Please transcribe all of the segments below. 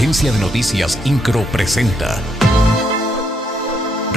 Agencia de Noticias Incro presenta.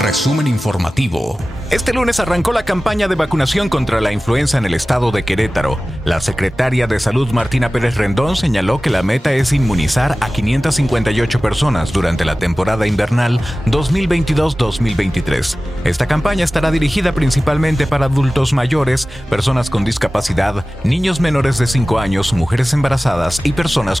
Resumen informativo. Este lunes arrancó la campaña de vacunación contra la influenza en el estado de Querétaro. La secretaria de Salud Martina Pérez Rendón señaló que la meta es inmunizar a 558 personas durante la temporada invernal 2022-2023. Esta campaña estará dirigida principalmente para adultos mayores, personas con discapacidad, niños menores de 5 años, mujeres embarazadas y personas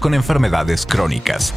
con enfermedades crónicas.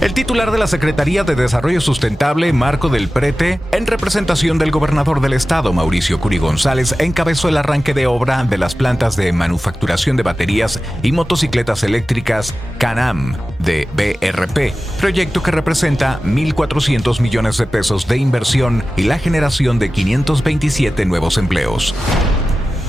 El titular de la Secretaría de Desarrollo Sustentable, Marco del Prete, en representación del gobernador del estado, Mauricio Curi González, encabezó el arranque de obra de las plantas de manufacturación de baterías y motocicletas eléctricas Canam de BRP, proyecto que representa 1.400 millones de pesos de inversión y la generación de 527 nuevos empleos.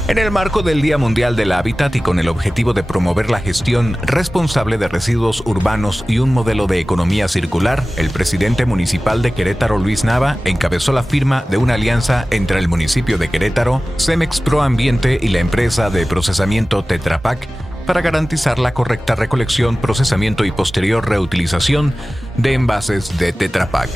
En el marco del Día Mundial del Hábitat y con el objetivo de promover la gestión responsable de residuos urbanos y un modelo de economía circular, el presidente municipal de Querétaro, Luis Nava, encabezó la firma de una alianza entre el municipio de Querétaro, Cemex Pro Ambiente y la empresa de procesamiento Tetra Pak para garantizar la correcta recolección, procesamiento y posterior reutilización de envases de Tetra Pak.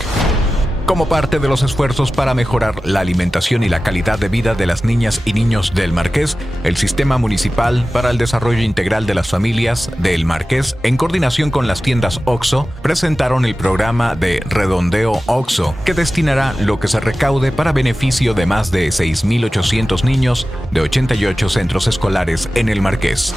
Como parte de los esfuerzos para mejorar la alimentación y la calidad de vida de las niñas y niños del Marqués, el Sistema Municipal para el Desarrollo Integral de las Familias del Marqués, en coordinación con las tiendas OXO, presentaron el programa de Redondeo OXO, que destinará lo que se recaude para beneficio de más de 6.800 niños de 88 centros escolares en el Marqués.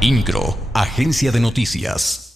INCRO, Agencia de Noticias.